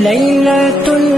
लैलतुल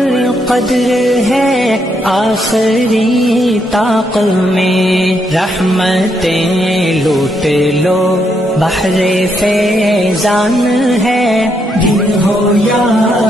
कद्र है आखिरी ताक में। रहमतें लूट लो, बहरे फैजान है। दिन हो या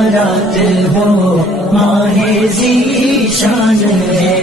रात हो, माहे जी शान है।